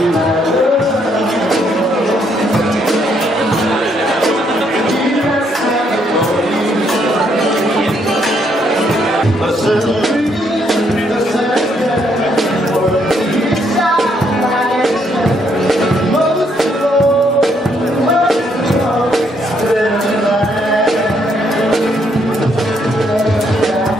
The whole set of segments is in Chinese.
you.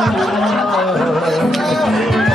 啊。